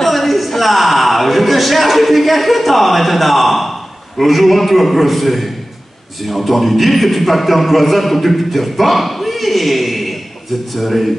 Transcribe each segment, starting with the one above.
Bonislav, je te cherche depuis quelque temps maintenant. Bonjour à toi, Grosset. J'ai entendu dire que tu partais en croisade contre Peter Pan. Oui. Vous serais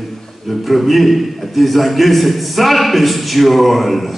le premier à désinguer cette sale bestiole.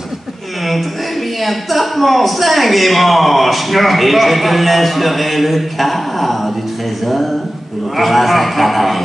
Très bien, tape mon cinq et branche. Et je te laisserai le quart du trésor que l'on pourra accaparer.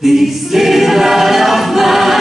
This little light of mine.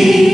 You.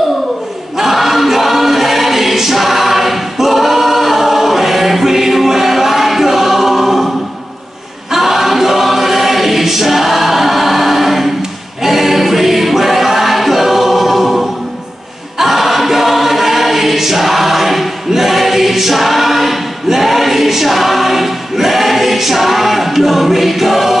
it shine, let it shine, let it shine, let it shine, glory go.